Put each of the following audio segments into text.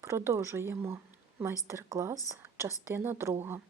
Продовжуємо майстер-клас, частина друга.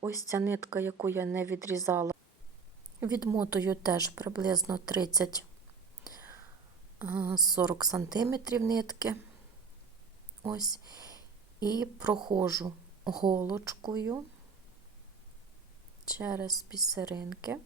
Ось ця нитка, яку я не відрізала, відмотую теж приблизно 30-40 см нитки. Ось. І проходжу голочкою через бісеринки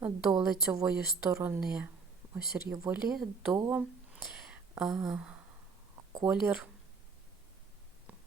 до лицьової сторони ось ріволі до е, колір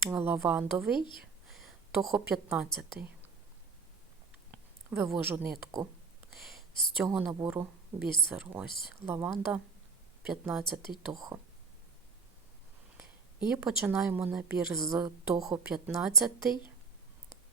лавандовий, тохо 15. Вивожу нитку з цього набору бісеру. Ось лаванда 15 тохо. І починаємо набір з тохо 15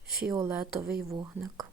фіолетовий вогник.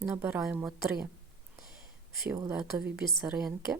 Набираємо 3 фіолетові бісеринки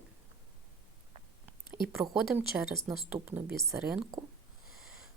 і проходимо через наступну бісеринку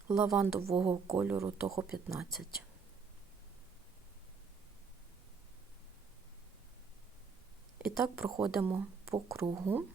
лавандового кольору того 15. І так проходимо по кругу,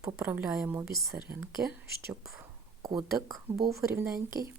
поправляємо бісеринки, щоб кутик був рівненький.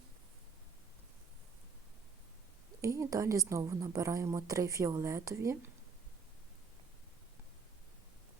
І далі знову набираємо три фіолетові,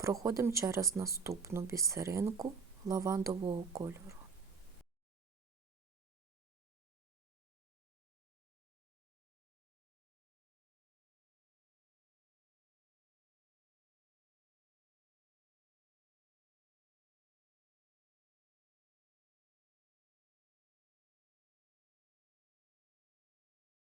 проходимо через наступну бісеринку лавандового кольору.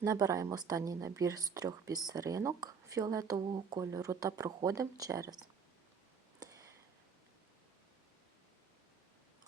Набираємо останній набір з трьох бісеринок фіолетового кольору та проходимо через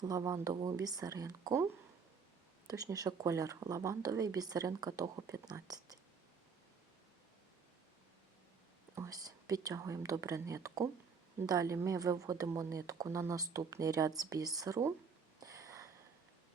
лавандову бісеринку, точніше колір лавандовий, бісеринка того 15. Ось, підтягуємо добре нитку. Далі ми виводимо нитку на наступний ряд з бісеру,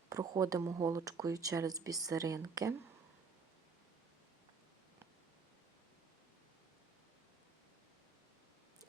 проходимо голочкою через бісеринки.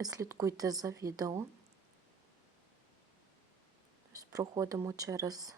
Слідкуйте за відео. Проходимо через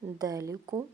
деліку,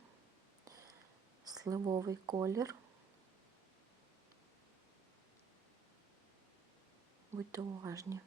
сливовий колір. Будьте уважні.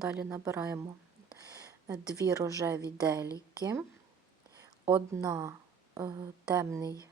Далі набираємо дві рожеві деліки, одна е, темний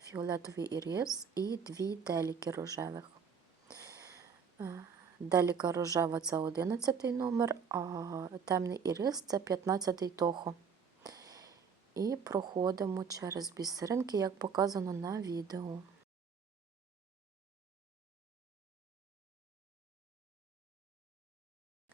фіолетовий ірис і дві деліки рожевих. Е, деліка рожева це 11 номер, а темний ірис це 15 тохо. І проходимо через бісеринки, як показано на відео.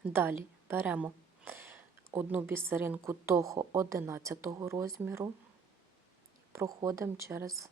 Далі беремо одну бісеринку того 11 розміру, проходимо через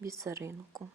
бісеринку.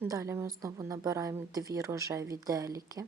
Далі ми знову набираємо дві рожеві деліки,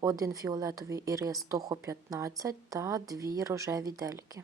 один фіолетовий ірис тохо 15 та дві рожеві дельки.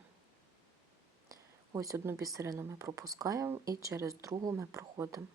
Ось одну бісерину ми пропускаємо і через другу ми проходимо.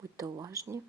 Будьте уважні.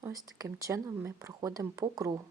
Ось таким чином ми проходимо по кругу.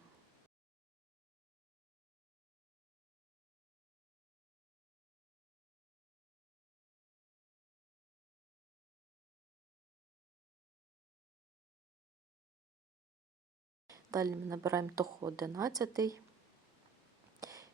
Далі ми набираємо тохо 11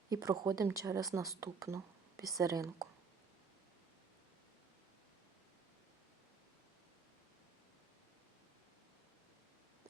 і проходимо через наступну бісеринку.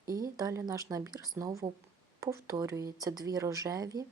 І далі наш набір знову повторюється. Дві рожеві,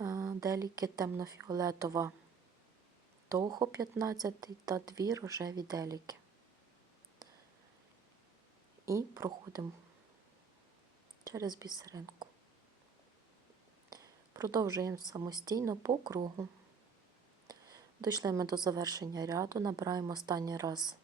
е, деліки темно-фіолетова того 15 та дві рожеві деліки. І проходимо через бісеринку. Продовжуємо самостійно по кругу. Дійшли ми до завершення ряду, набираємо останній раз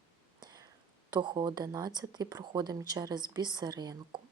того 11 і проходимо через бісеринку.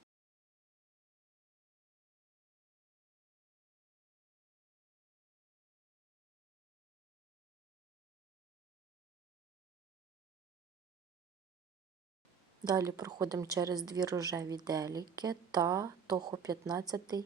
Далі проходимо через дві рожеві деліки та того 15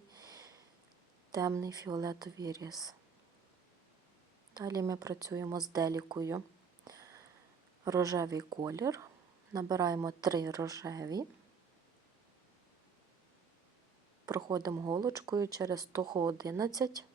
темний фіолетовий різ. Далі ми працюємо з делікою рожевий колір. Набираємо три рожеві, проходимо голочкою через того 11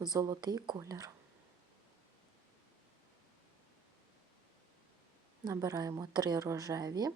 золотий колір. Набираємо три рожеві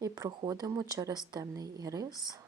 і проходимо через темний ірис.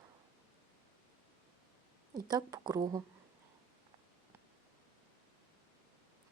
І так по кругу.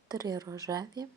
Три рожеві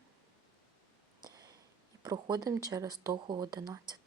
і проходимо через того 11.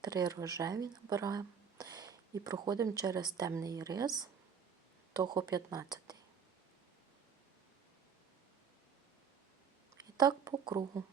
Три рожеві набираємо і проходимо через темний ірис того 15. І так по кругу.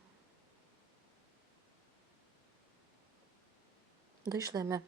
Дійшли ми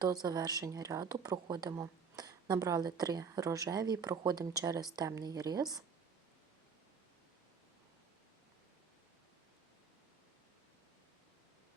до завершення ряду, проходимо, набрали три рожеві, проходимо через темний різ.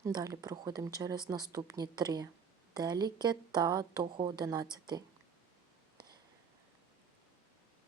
Далі проходимо через наступні три деліки та того 11.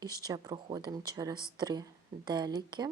І ще проходимо через три деліки,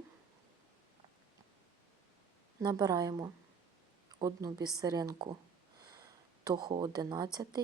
набираємо одну бісеринку того 11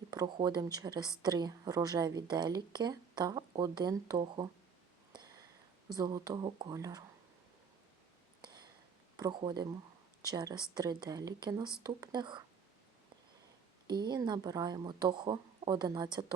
і проходимо через три рожеві деліки та один того золотого кольору. Проходимо через три деліки наступних і набираємо того 11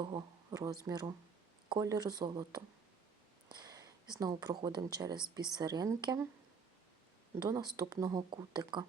розміру, колір золото. І знову проходимо через бісеринки до наступного кутика.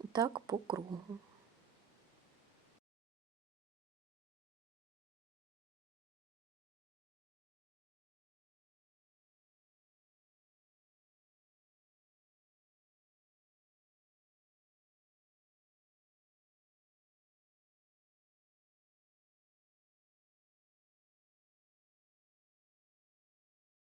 І так по кругу.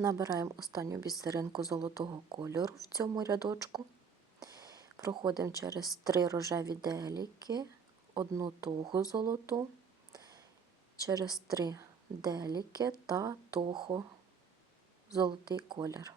Набираємо останню бісеринку золотого кольору в цьому рядочку. Проходимо через три рожеві деліки, одну тугу золоту, через три деліки та тухо золотий колір.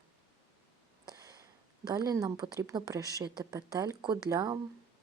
Далі нам потрібно пришити петельку для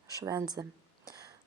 швензи.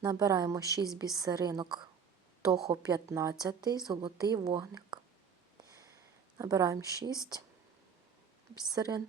Набираємо 6 бісеринок того 15 золотий вогник. Набираємо 6 бісерин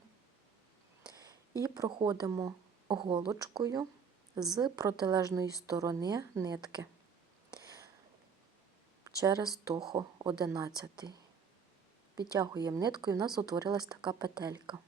і проходимо голочкою з протилежної сторони нитки через тухо 11. Підтягуємо нитку і в нас утворилась така петелька.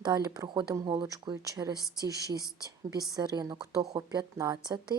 Далі проходимо голочкою через ці 6 бісеринок того 15,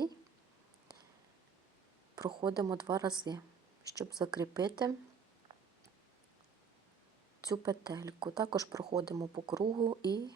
проходимо два рази, щоб закріпити цю петельку. Також проходимо по кругу і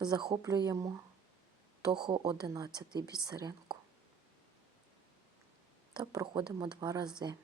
захоплюємо того 11 бісеринку. Так проходимо два рази.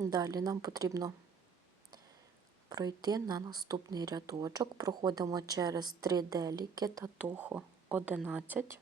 Далі нам потрібно пройти на наступний рядочок. Проходимо через 3 деліки та тохо 11.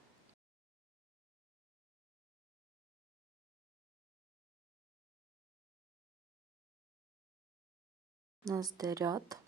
У нас йде ряд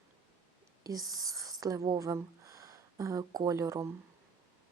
із сливовим е, кольором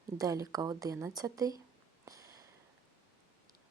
деліка 11.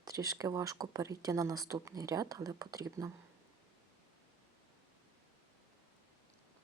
Трішки важко перейти на наступний ряд, але потрібно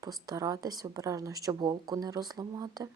постаратись обережно, щоб голку не розламати.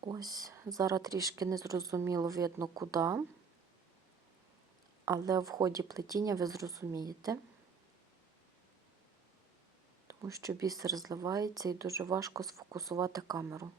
Ось, зараз трішки незрозуміло видно куди, але в ході плетіння ви зрозумієте, тому що бісер зливається і дуже важко сфокусувати камеру.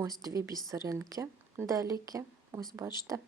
Ось дві бісеринки деліки. Ось бачите.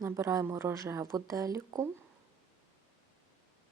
Набираємо рожеву деліку,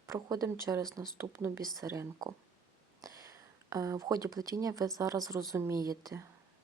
проходимо через наступну бісеринку. Е, в ході плетіння ви зараз розумієте,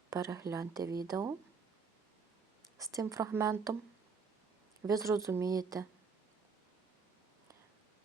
перегляньте відео з цим фрагментом, ви зрозумієте,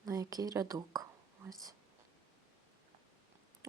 на який рядок. Ось.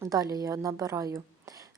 Далі я набираю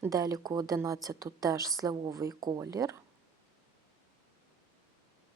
деліку 11 теж сливовий колір.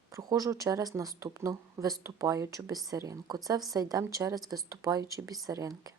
Проходжу через наступну виступаючу бісеринку. Це все йдемо через виступаючі бісеринки.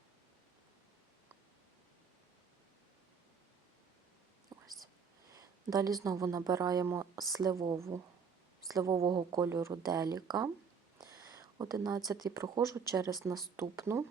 Ось. Далі знову набираємо сливову, сливового кольору деліка 11 і проходжу через наступну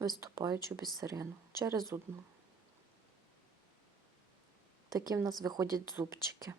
виступаючу бісерину, через одну. Такі в нас виходять зубчики.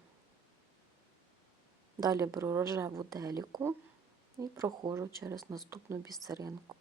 Далі беру рожеву деліку і проходжу через наступну бісеринку.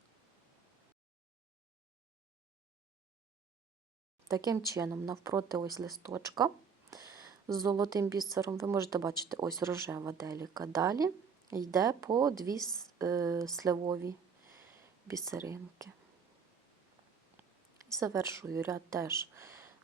Таким чином, навпроти ось листочка з золотим бісером, ви можете бачити ось рожева деліка. Далі йде по дві е, сливові бісеринки. І завершую ряд теж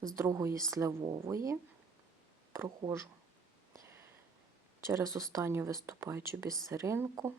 з другої сливової, проходжу через останню виступаючу бісеринку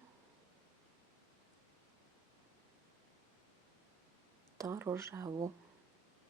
та рожеву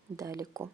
деліку.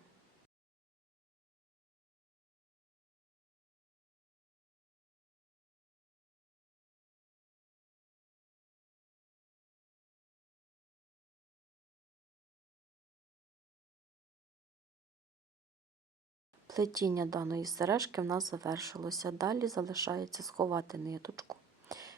Плетіння даної сережки в нас завершилося. Далі залишається сховати ниточку,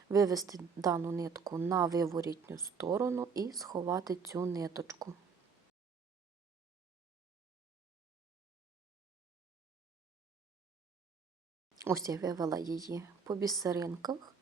вивести дану нитку на виворітню сторону і сховати цю ниточку. Ось я вивела її по бісеринках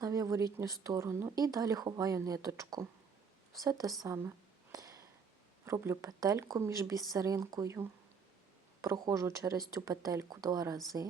на виворітню сторону і далі ховаю ниточку. Все те саме. Роблю петельку між бісеринкою проходжу через цю петельку два рази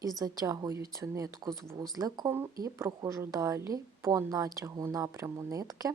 і затягую цю нитку з вузликом і проходжу далі по натягу напряму нитки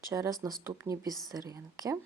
через наступні бісеринки.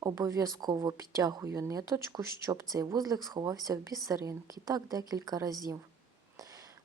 Обов'язково підтягую ниточку, щоб цей вузлик сховався в бісеринки. Так, декілька разів.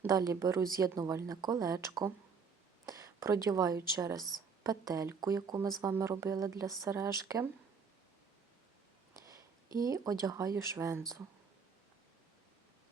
Далі беру з'єднувальне колечко, продіваю через петельку, яку ми з вами робили для сережки, і одягаю швензу.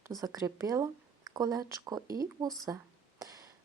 Закріпила колечко і усе.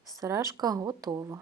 Сережка готова.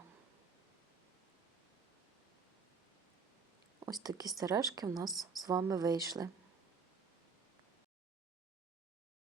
Ось такі сережки в нас з вами вийшли.